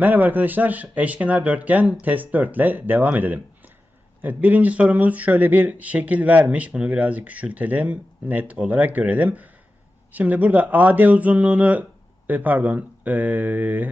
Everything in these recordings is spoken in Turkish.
Merhaba arkadaşlar. Eşkenar dörtgen test 4 ile devam edelim. Evet, birinci sorumuz şöyle bir şekil vermiş. Bunu birazcık küçültelim. Net olarak görelim. Şimdi burada AD uzunluğunu e, pardon e,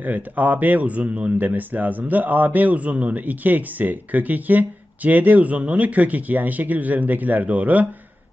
evet AB uzunluğunu demesi lazımdı. AB uzunluğunu 2 eksi kök 2 CD uzunluğunu kök 2 yani şekil üzerindekiler doğru.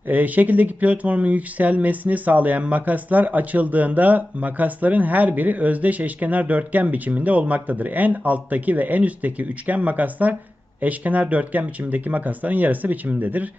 E, şekildeki platformun yükselmesini sağlayan makaslar açıldığında makasların her biri özdeş eşkenar dörtgen biçiminde olmaktadır. En alttaki ve en üstteki üçgen makaslar eşkenar dörtgen biçimindeki makasların yarısı biçimindedir.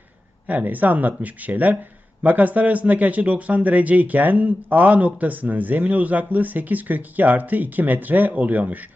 Her neyse anlatmış bir şeyler. Makaslar arasındaki açı 90 derece iken A noktasının zemine uzaklığı 8 kök 2 artı 2 metre oluyormuş.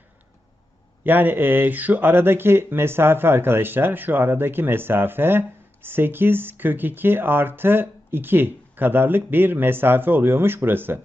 Yani e, şu aradaki mesafe arkadaşlar şu aradaki mesafe 8 kök 2 artı 2 kadarlık bir mesafe oluyormuş burası.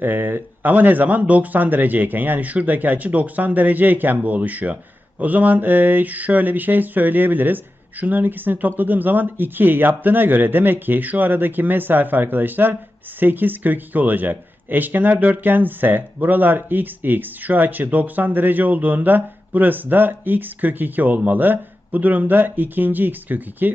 Ee, ama ne zaman? 90 dereceyken. Yani şuradaki açı 90 dereceyken bu oluşuyor. O zaman e, şöyle bir şey söyleyebiliriz. Şunların ikisini topladığım zaman 2 yaptığına göre demek ki şu aradaki mesafe arkadaşlar 8 kök 2 olacak. Eşkenar dörtgen ise buralar x x şu açı 90 derece olduğunda burası da x kök 2 olmalı. Bu durumda ikinci x kök 2,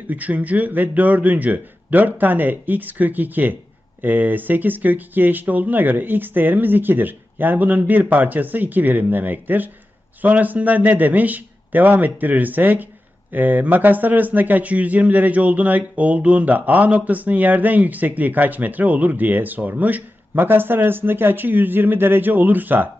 üçüncü ve dördüncü. 4 tane x kök 2 8 e, kök 2'ye eşit olduğuna göre x değerimiz 2'dir. Yani bunun bir parçası 2 birim demektir. Sonrasında ne demiş? Devam ettirirsek e, makaslar arasındaki açı 120 derece olduğuna, olduğunda A noktasının yerden yüksekliği kaç metre olur diye sormuş. Makaslar arasındaki açı 120 derece olursa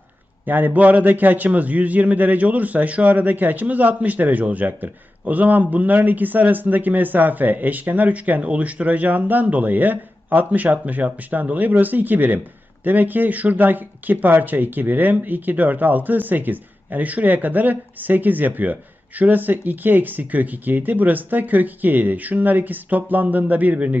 yani bu aradaki açımız 120 derece olursa şu aradaki açımız 60 derece olacaktır. O zaman bunların ikisi arasındaki mesafe eşkenar üçgen oluşturacağından dolayı 60 60 60'tan dolayı burası 2 birim. Demek ki şuradaki parça 2 birim. 2 4 6 8. Yani şuraya kadar 8 yapıyor. Şurası 2 eksi kök 2 idi. Burası da kök 2 idi. Şunlar ikisi toplandığında birbirini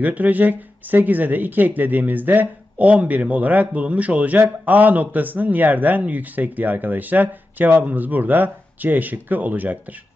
götürecek. 8'e de 2 eklediğimizde 10 birim olarak bulunmuş olacak. A noktasının yerden yüksekliği arkadaşlar. Cevabımız burada C şıkkı olacaktır.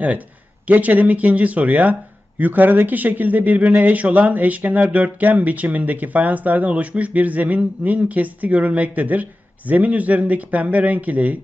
Evet. Geçelim ikinci soruya. Yukarıdaki şekilde birbirine eş olan eşkenar dörtgen biçimindeki fayanslardan oluşmuş bir zeminin kesiti görülmektedir. Zemin üzerindeki pembe renk ile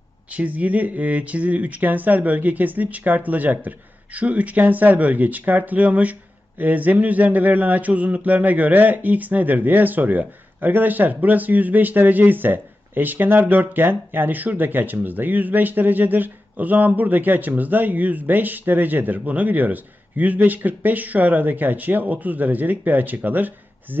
çizgili e, çizili üçgensel bölge kesilip çıkartılacaktır. Şu üçgensel bölge çıkartılıyormuş e, zemin üzerinde verilen açı uzunluklarına göre x nedir diye soruyor. Arkadaşlar burası 105 derece ise eşkenar dörtgen yani şuradaki açımız da 105 derecedir. O zaman buradaki açımız da 105 derecedir. Bunu biliyoruz. 105-45 şu aradaki açıya 30 derecelik bir açı kalır. Z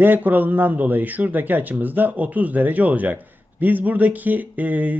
kuralından dolayı şuradaki açımız da 30 derece olacak. Biz buradaki e,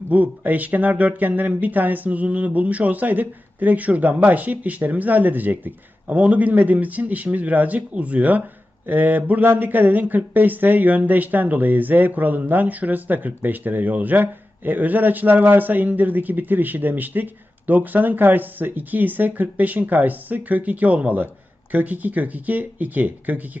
bu eşkenar dörtgenlerin bir tanesinin uzunluğunu bulmuş olsaydık direkt şuradan başlayıp işlerimizi halledecektik. Ama onu bilmediğimiz için işimiz birazcık uzuyor. Ee, buradan dikkat edin 45 ise yöndeşten dolayı Z kuralından şurası da 45 derece olacak. Ee, özel açılar varsa indirdik bitir işi demiştik. 90'ın karşısı 2 ise 45'in karşısı kök 2 olmalı. Kök 2 kök 2 2 kök 2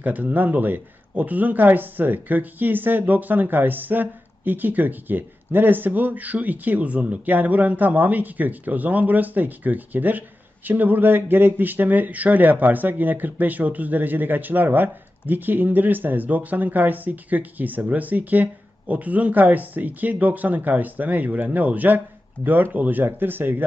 katından dolayı. 30'un karşısı kök 2 ise 90'ın karşısı 2 kök 2. Neresi bu? Şu 2 uzunluk. Yani buranın tamamı 2 kök 2. O zaman burası da 2 kök 2'dir. Şimdi burada gerekli işlemi şöyle yaparsak yine 45 ve 30 derecelik açılar var. Diki indirirseniz 90'ın karşısı 2 kök 2 ise burası 2. 30'un karşısı 2, 90'ın karşısı da mecburen ne olacak? 4 olacaktır sevgili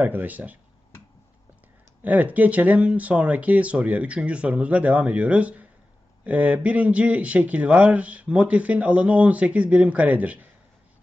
arkadaşlar. Evet geçelim sonraki soruya. Üçüncü sorumuzla devam ediyoruz. Ee, birinci şekil var. Motifin alanı 18 birim karedir.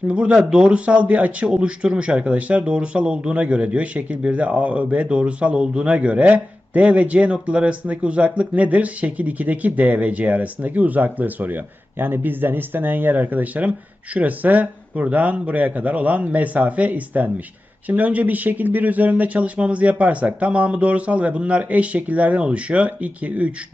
Şimdi burada doğrusal bir açı oluşturmuş arkadaşlar. Doğrusal olduğuna göre diyor. Şekil 1'de AÖB doğrusal olduğuna göre D ve C noktalar arasındaki uzaklık nedir? Şekil 2'deki D ve C arasındaki uzaklığı soruyor. Yani bizden istenen yer arkadaşlarım şurası buradan buraya kadar olan mesafe istenmiş. Şimdi önce bir şekil 1 üzerinde çalışmamızı yaparsak tamamı doğrusal ve bunlar eş şekillerden oluşuyor. 2, 3,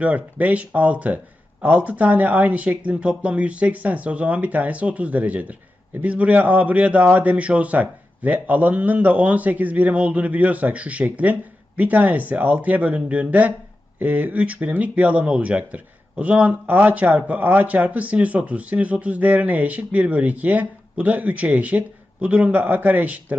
4, 5, 6. 6 tane aynı şeklin toplamı 180 ise o zaman bir tanesi 30 derecedir. E biz buraya A buraya da A demiş olsak ve alanının da 18 birim olduğunu biliyorsak şu şeklin bir tanesi 6'ya bölündüğünde e, 3 birimlik bir alan olacaktır. O zaman A çarpı A çarpı sinüs 30. Sinüs 30 değeri neye eşit? 1 bölü 2'ye. Bu da 3'e eşit. Bu durumda A kare eşittir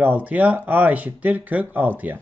6'ya. A eşittir kök 6'ya.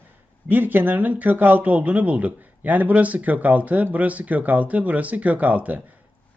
Bir kenarının kök 6 olduğunu bulduk. Yani burası kök 6, burası kök 6, burası kök 6.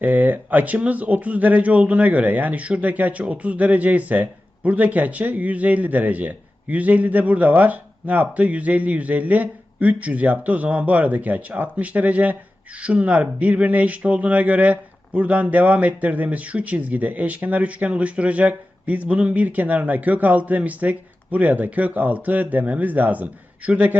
E, açımız 30 derece olduğuna göre yani şuradaki açı 30 derece ise Buradaki açı 150 derece. 150 de burada var. Ne yaptı? 150 150 300 yaptı. O zaman bu aradaki açı 60 derece. Şunlar birbirine eşit olduğuna göre buradan devam ettirdiğimiz şu çizgide eşkenar üçgen oluşturacak. Biz bunun bir kenarına kök 6 demişsek buraya da kök 6 dememiz lazım. Şuradaki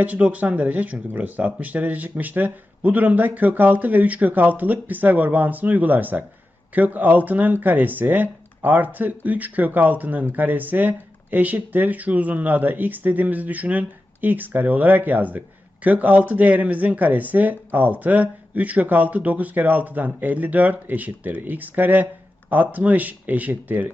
açı 90 derece çünkü burası da 60 derece çıkmıştı. Bu durumda kök 6 ve 3 kök 6'lık Pisagor bağıntısını uygularsak. Kök 6'nın karesi artı 3 kök 6'nın karesi eşittir. Şu uzunluğa da x dediğimizi düşünün. x kare olarak yazdık. Kök 6 değerimizin karesi 6. 3 kök 6 9 kere 6'dan 54 eşittir x kare. 60 eşittir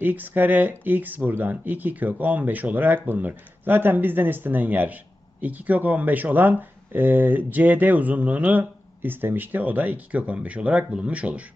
x kare. x buradan 2 kök 15 olarak bulunur. Zaten bizden istenen yer 2 kök 15 olan e, CD uzunluğunu istemişti. O da 2 kök 15 olarak bulunmuş olur.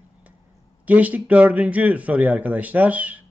Geçtik dördüncü soruya arkadaşlar.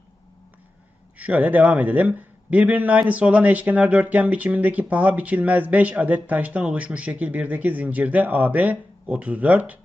Şöyle devam edelim. Birbirinin aynısı olan eşkenar dörtgen biçimindeki paha biçilmez 5 adet taştan oluşmuş şekil 1'deki zincirde AB 34.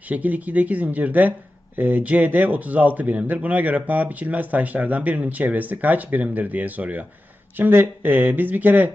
Şekil 2'deki zincirde e, CD 36 birimdir. Buna göre paha biçilmez taşlardan birinin çevresi kaç birimdir diye soruyor. Şimdi e, biz bir kere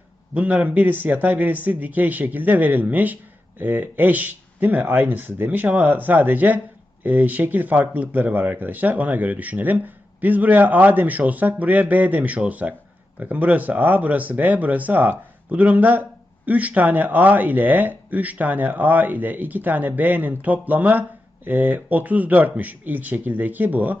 bunların birisi yatay birisi dikey şekilde verilmiş. E, eş değil mi? Aynısı demiş ama sadece e, şekil farklılıkları var arkadaşlar. Ona göre düşünelim. Biz buraya A demiş olsak buraya B demiş olsak. Bakın burası A, burası B, burası A. Bu durumda 3 tane A ile 3 tane A ile 2 tane B'nin toplamı e, 34'müş. İlk şekildeki bu.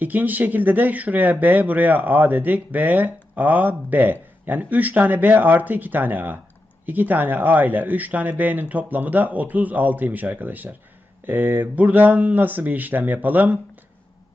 İkinci şekilde de şuraya B, buraya A dedik. B, A, B. Yani 3 tane B artı 2 tane A. 2 tane A ile 3 tane B'nin toplamı da 36'ymış arkadaşlar. Ee, buradan nasıl bir işlem yapalım?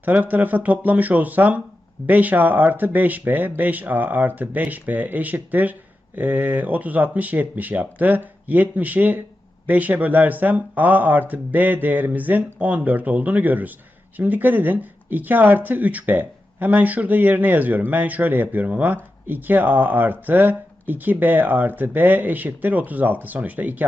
Taraf tarafa toplamış olsam 5A artı 5B, 5A artı 5B eşittir. E, 30, 60, 70 yaptı. 70'i 5'e bölersem A artı B değerimizin 14 olduğunu görürüz. Şimdi dikkat edin. 2 artı 3B. Hemen şurada yerine yazıyorum. Ben şöyle yapıyorum ama. 2A artı 2B artı B eşittir 36. Sonuçta 2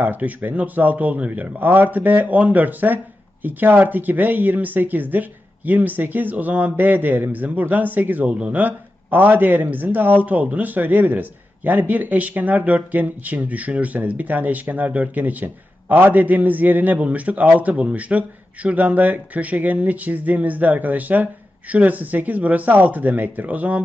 artı 3B'nin 36 olduğunu biliyorum. A artı B 14 ise 2 artı 2B 28'dir. 28 o zaman B değerimizin buradan 8 olduğunu A değerimizin de 6 olduğunu söyleyebiliriz. Yani bir eşkenar dörtgen için düşünürseniz bir tane eşkenar dörtgen için A dediğimiz yeri ne bulmuştuk? 6 bulmuştuk. Şuradan da köşegenini çizdiğimizde arkadaşlar şurası 8 burası 6 demektir. O zaman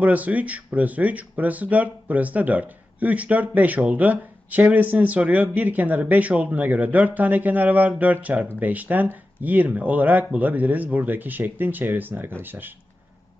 burası 3 burası 3 burası 4 burası da 4. 3 4 5 oldu. Çevresini soruyor. Bir kenarı 5 olduğuna göre 4 tane kenarı var. 4 çarpı 5'ten 20 olarak bulabiliriz buradaki şeklin çevresini arkadaşlar.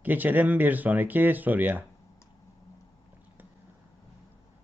Geçelim bir sonraki soruya.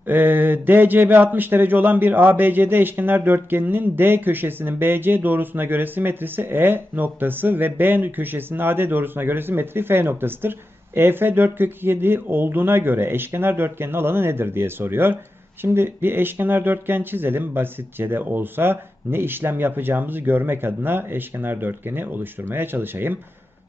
Ee, DCB 60 derece olan bir ABCD eşkenar dörtgeninin D köşesinin BC doğrusuna göre simetrisi E noktası ve B köşesinin AD doğrusuna göre simetri F noktasıdır. EF 4 kök 7 olduğuna göre eşkenar dörtgenin alanı nedir diye soruyor. Şimdi bir eşkenar dörtgen çizelim. Basitçe de olsa ne işlem yapacağımızı görmek adına eşkenar dörtgeni oluşturmaya çalışayım.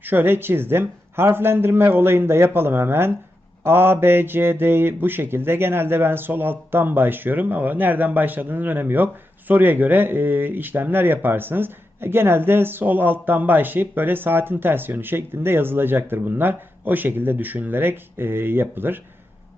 Şöyle çizdim. Harflendirme olayını da yapalım hemen. A, B, C, D'yi bu şekilde. Genelde ben sol alttan başlıyorum ama nereden başladığının önemi yok. Soruya göre e, işlemler yaparsınız. E, genelde sol alttan başlayıp böyle saatin ters yönü şeklinde yazılacaktır bunlar. O şekilde düşünülerek e, yapılır.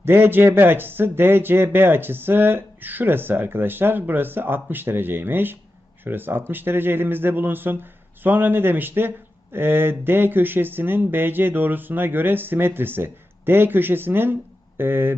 DCB açısı, DCB açısı şurası arkadaşlar. Burası 60 dereceymiş. Şurası 60 derece elimizde bulunsun. Sonra ne demişti? E, D köşesinin BC doğrusuna göre simetrisi. D köşesinin e,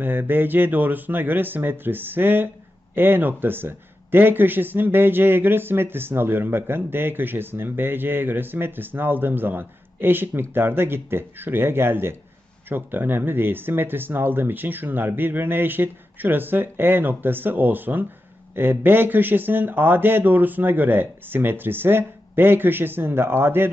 e BC doğrusuna göre simetrisi E noktası. D köşesinin BC'ye göre simetrisini alıyorum. Bakın D köşesinin BC'ye göre simetrisini aldığım zaman eşit miktarda gitti. Şuraya geldi. Çok da önemli değil. Simetrisini aldığım için şunlar birbirine eşit. Şurası E noktası olsun. E, B köşesinin AD doğrusuna göre simetrisi. B köşesinin de AD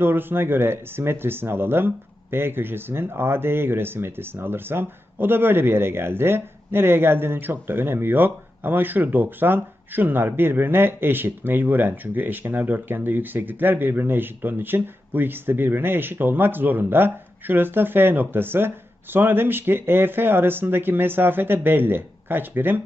doğrusuna göre simetrisini alalım. B köşesinin AD'ye göre simetrisini alırsam o da böyle bir yere geldi. Nereye geldiğinin çok da önemi yok. Ama şu 90 şunlar birbirine eşit mecburen. Çünkü eşkenar dörtgende yükseklikler birbirine eşit. Onun için bu ikisi de birbirine eşit olmak zorunda. Şurası da F noktası. Sonra demiş ki EF arasındaki mesafe de belli. Kaç birim?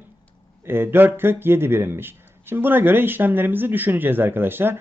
E, 4 kök 7 birimmiş. Şimdi buna göre işlemlerimizi düşüneceğiz arkadaşlar.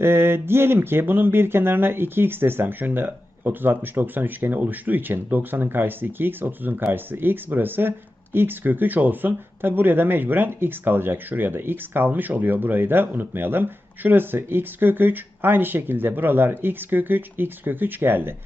E, diyelim ki bunun bir kenarına 2x desem. Şunu da 30 60 90 üçgeni oluştuğu için 90'ın karşısı 2x, 30'un karşısı x. Burası x kök 3 olsun. Tabi buraya da mecburen x kalacak. Şuraya da x kalmış oluyor. Burayı da unutmayalım. Şurası x kök 3. Aynı şekilde buralar x kök 3, x kök 3 geldi.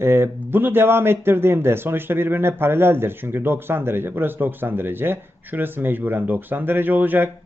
Ee, bunu devam ettirdiğimde sonuçta birbirine paraleldir. Çünkü 90 derece. Burası 90 derece. Şurası mecburen 90 derece olacak.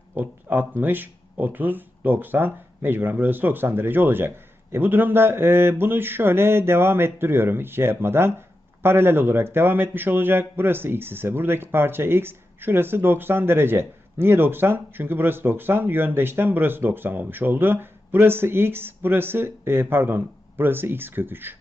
60, 30, 90. Mecburen burası 90 derece olacak. E bu durumda e, bunu şöyle devam ettiriyorum hiç şey yapmadan. Paralel olarak devam etmiş olacak. Burası x ise buradaki parça x. Şurası 90 derece. Niye 90? Çünkü burası 90. Yöndeşten burası 90 olmuş oldu. Burası x. Burası e, pardon. Burası x kök 3.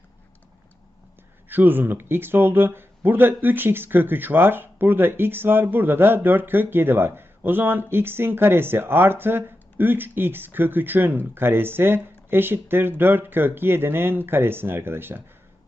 Şu uzunluk x oldu. Burada 3x kök 3 var. Burada x var. Burada da 4 kök 7 var. O zaman x'in karesi artı 3x kök 3'ün karesi eşittir 4 kök 7'nin karesini arkadaşlar.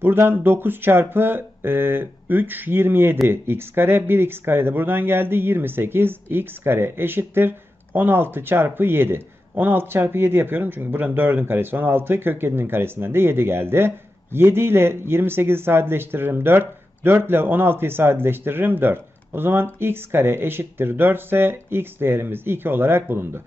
Buradan 9 çarpı e, 3 27 x kare 1x kare de buradan geldi 28 x kare eşittir 16 çarpı 7. 16 çarpı 7 yapıyorum çünkü buranın 4'ün karesi 16 kök 7'nin karesinden de 7 geldi. 7 ile 28'i sadeleştiririm 4. 4 ile 16'yı sadeleştiririm 4. O zaman x kare eşittir 4 ise x değerimiz 2 olarak bulundu.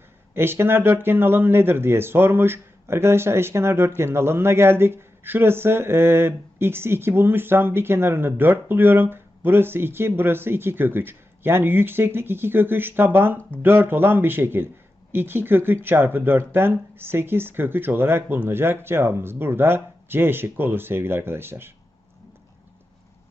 Eşkenar dörtgenin alanı nedir diye sormuş. Arkadaşlar eşkenar dörtgenin alanına geldik. Şurası e, x'i 2 bulmuşsam bir kenarını 4 buluyorum. Burası 2, burası 2 kök 3. Yani yükseklik 2 kök 3, taban 4 olan bir şekil. 2 kök 3 çarpı 4'ten 8 kök 3 olarak bulunacak. Cevabımız burada C şıkkı olur sevgili arkadaşlar.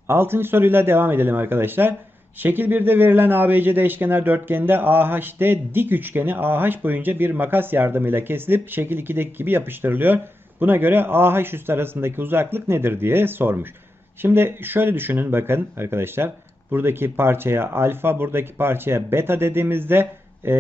Altıncı soruyla devam edelim arkadaşlar. Şekil 1'de verilen ABCD eşkenar dörtgende AH'de dik üçgeni AH boyunca bir makas yardımıyla kesilip şekil 2'deki gibi yapıştırılıyor. Buna göre AH üstü arasındaki uzaklık nedir diye sormuş. Şimdi şöyle düşünün bakın arkadaşlar. Buradaki parçaya alfa, buradaki parçaya beta dediğimizde e,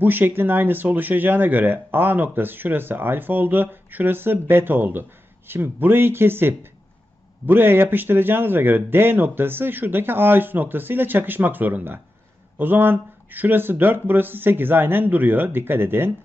bu şeklin aynısı oluşacağına göre A noktası şurası alfa oldu, şurası beta oldu. Şimdi burayı kesip buraya yapıştıracağınıza göre D noktası şuradaki A üst noktasıyla çakışmak zorunda. O zaman şurası 4 burası 8 aynen duruyor. Dikkat edin.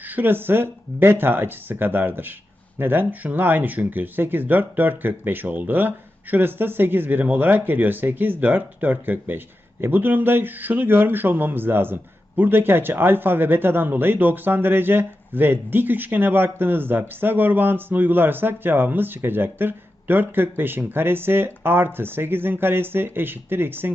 Şurası beta açısı kadardır. Neden? Şununla aynı çünkü. 8 4 4 kök 5 oldu. Şurası da 8 birim olarak geliyor. 8 4 4 kök 5. E bu durumda şunu görmüş olmamız lazım. Buradaki açı alfa ve beta'dan dolayı 90 derece ve dik üçgene baktığınızda Pisagor bağıntısını uygularsak cevabımız çıkacaktır. 4 kök 5'in karesi artı 8'in karesi eşittir x'in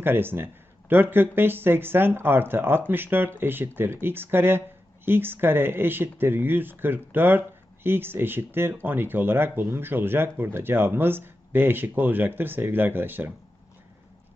karesine. 4 kök 5 80 artı 64 eşittir x kare. X kare eşittir 144 x eşittir 12 olarak bulunmuş olacak. Burada cevabımız B şıkkı olacaktır sevgili arkadaşlarım.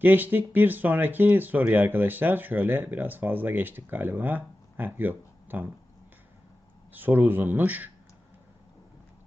Geçtik bir sonraki soruya arkadaşlar. Şöyle biraz fazla geçtik galiba. Heh, yok tamam. Soru uzunmuş.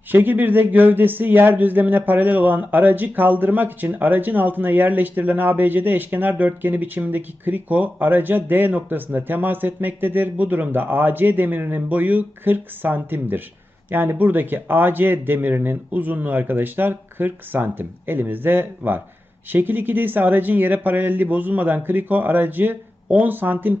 Şekil 1'de gövdesi yer düzlemine paralel olan aracı kaldırmak için aracın altına yerleştirilen ABCD eşkenar dörtgeni biçimindeki kriko araca D noktasında temas etmektedir. Bu durumda AC demirinin boyu 40 santimdir. Yani buradaki AC demirinin uzunluğu arkadaşlar 40 santim. Elimizde var. Şekil 2'de ise aracın yere paralelliği bozulmadan kriko aracı 10 santim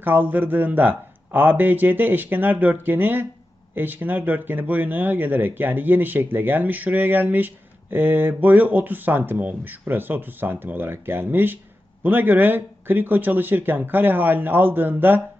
kaldırdığında ABCD eşkenar dörtgeni eşkenar dörtgeni boyuna gelerek yani yeni şekle gelmiş şuraya gelmiş e, boyu 30 santim olmuş. Burası 30 santim olarak gelmiş. Buna göre kriko çalışırken kare halini aldığında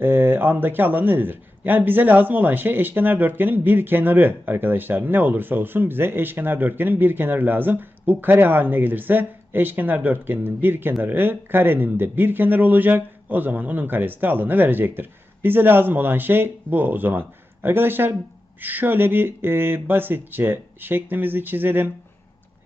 e, andaki alan nedir? Yani bize lazım olan şey eşkenar dörtgenin bir kenarı arkadaşlar. Ne olursa olsun bize eşkenar dörtgenin bir kenarı lazım. Bu kare haline gelirse eşkenar dörtgeninin bir kenarı karenin de bir kenarı olacak. O zaman onun karesi de alanı verecektir. Bize lazım olan şey bu o zaman. Arkadaşlar şöyle bir e, basitçe şeklimizi çizelim.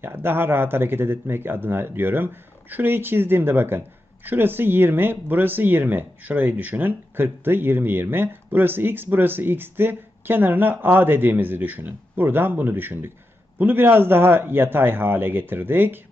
Ya daha rahat hareket etmek adına diyorum. Şurayı çizdiğimde bakın. Şurası 20, burası 20. Şurayı düşünün. 40'tı, 20 20. Burası x, burası x'ti. Kenarına a dediğimizi düşünün. Buradan bunu düşündük. Bunu biraz daha yatay hale getirdik.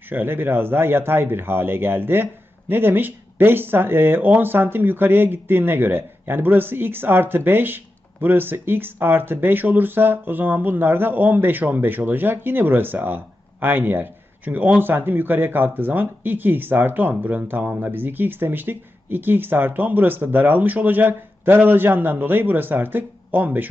Şöyle biraz daha yatay bir hale geldi. Ne demiş? 5 10 e, santim yukarıya gittiğine göre. Yani burası x artı 5. Burası x artı 5 olursa o zaman bunlar da 15 15 olacak. Yine burası a. Aynı yer. Çünkü 10 santim yukarıya kalktığı zaman 2x artı 10. Buranın tamamına biz 2x demiştik. 2x artı 10 burası da daralmış olacak. Daralacağından dolayı burası artık 15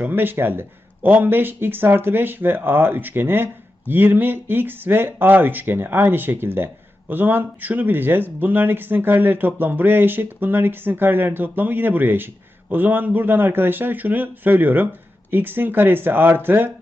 15 geldi. 15 x artı 5 ve a üçgeni 20x ve a üçgeni aynı şekilde. O zaman şunu bileceğiz. Bunların ikisinin kareleri toplamı buraya eşit. Bunların ikisinin karelerinin toplamı yine buraya eşit. O zaman buradan arkadaşlar şunu söylüyorum. x'in karesi artı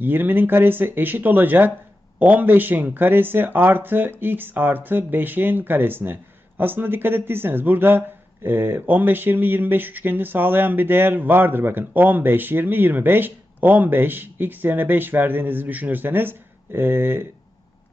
20'nin karesi eşit olacak. 15'in karesi artı x artı 5'in karesine. Aslında dikkat ettiyseniz burada e, 15, 20, 25 üçgenini sağlayan bir değer vardır. Bakın 15, 20, 25. 15 x yerine 5 verdiğinizi düşünürseniz e,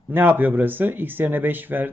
ne yapıyor burası? x yerine 5 ver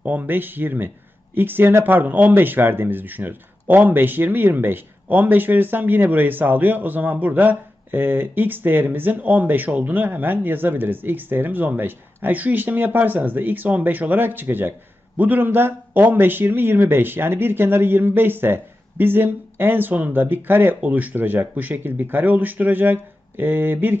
15, 20. x yerine pardon 15 verdiğimizi düşünüyoruz. 15, 20, 25. 15 verirsem yine burayı sağlıyor. O zaman burada e, x değerimizin 15 olduğunu hemen yazabiliriz. x değerimiz 15. Yani şu işlemi yaparsanız da x 15 olarak çıkacak. Bu durumda 15, 20, 25 yani bir kenarı 25 ise bizim en sonunda bir kare oluşturacak. Bu şekil bir kare oluşturacak. E, bir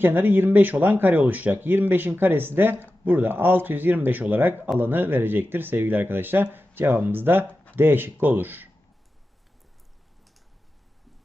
kenarı 25 olan kare oluşacak. 25'in karesi de burada 625 olarak alanı verecektir sevgili arkadaşlar. Cevabımız da D şıkkı olur.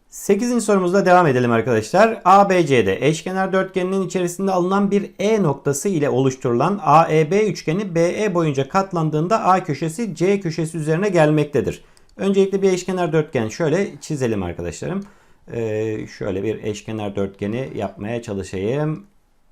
8. sorumuzla devam edelim arkadaşlar. ABCD eşkenar dörtgeninin içerisinde alınan bir E noktası ile oluşturulan AEB üçgeni BE boyunca katlandığında A köşesi C köşesi üzerine gelmektedir. Öncelikle bir eşkenar dörtgen şöyle çizelim arkadaşlarım. Ee, şöyle bir eşkenar dörtgeni yapmaya çalışayım.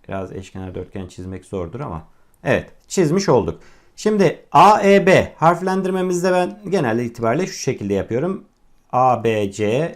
Biraz eşkenar dörtgen çizmek zordur ama. Evet çizmiş olduk. Şimdi AEB harflendirmemizde ben genelde itibariyle şu şekilde yapıyorum. ABC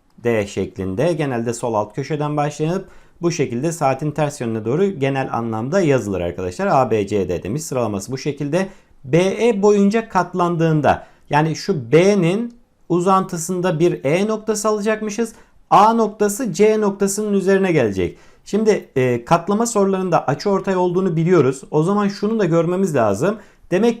D şeklinde genelde sol alt köşeden başlayıp bu şekilde saatin ters yönüne doğru genel anlamda yazılır arkadaşlar. A, B, C, D demiş sıralaması bu şekilde. BE boyunca katlandığında yani şu B'nin uzantısında bir E noktası alacakmışız. A noktası C noktasının üzerine gelecek. Şimdi e, katlama sorularında açı ortay olduğunu biliyoruz. O zaman şunu da görmemiz lazım. Demek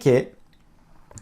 ki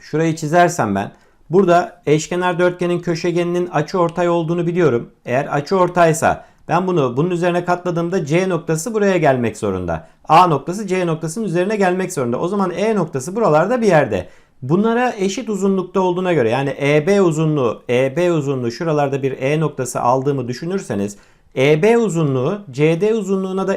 şurayı çizersem ben Burada eşkenar dörtgenin köşegeninin açı ortay olduğunu biliyorum. Eğer açı ortaysa ben bunu bunun üzerine katladığımda C noktası buraya gelmek zorunda. A noktası C noktasının üzerine gelmek zorunda. O zaman E noktası buralarda bir yerde. Bunlara eşit uzunlukta olduğuna göre yani EB uzunluğu, EB uzunluğu şuralarda bir E noktası aldığımı düşünürseniz EB uzunluğu CD uzunluğuna da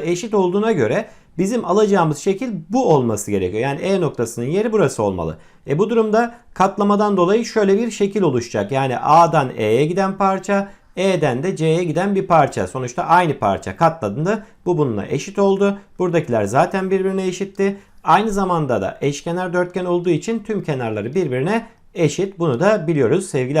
eşit olduğuna göre bizim alacağımız şekil bu olması gerekiyor. Yani E noktasının yeri burası olmalı. E bu durumda katlamadan dolayı şöyle bir şekil oluşacak. Yani A'dan E'ye giden parça, E'den de C'ye giden bir parça. Sonuçta aynı parça katladığında bu bununla eşit oldu. Buradakiler zaten birbirine eşitti. Aynı zamanda da eşkenar dörtgen olduğu için tüm kenarları birbirine eşit. Bunu da biliyoruz sevgili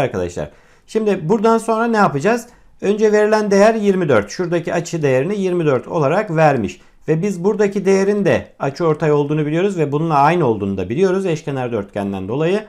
arkadaşlar. Şimdi buradan sonra ne yapacağız? Önce verilen değer 24. Şuradaki açı değerini 24 olarak vermiş. Ve biz buradaki değerin de açıortay olduğunu biliyoruz ve bununla aynı olduğunu da biliyoruz eşkenar dörtgenden dolayı.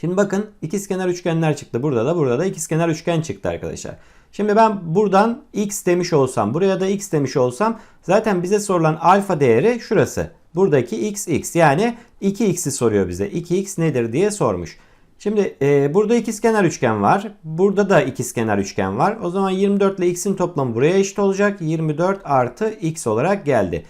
Şimdi bakın ikizkenar üçgenler çıktı. Burada da burada da ikizkenar üçgen çıktı arkadaşlar. Şimdi ben buradan x demiş olsam buraya da x demiş olsam zaten bize sorulan alfa değeri şurası. Buradaki x x yani 2x'i soruyor bize. 2x nedir diye sormuş. Şimdi e, burada ikizkenar üçgen var. Burada da ikizkenar üçgen var. O zaman 24 ile x'in toplamı buraya eşit olacak. 24 artı x olarak geldi.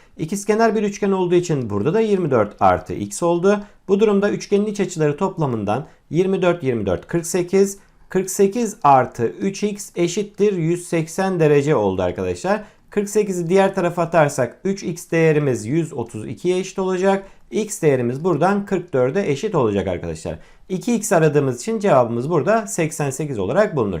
İkizkenar bir üçgen olduğu için burada da 24 artı x oldu. Bu durumda üçgenin iç açıları toplamından 24 24 48 48 artı 3x eşittir 180 derece oldu arkadaşlar. 48'i diğer tarafa atarsak 3x değerimiz 132'ye eşit olacak. X değerimiz buradan 44'e eşit olacak arkadaşlar. 2x aradığımız için cevabımız burada 88 olarak bulunur.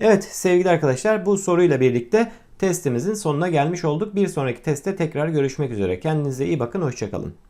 Evet sevgili arkadaşlar bu soruyla birlikte testimizin sonuna gelmiş olduk. Bir sonraki testte tekrar görüşmek üzere. Kendinize iyi bakın. Hoşçakalın.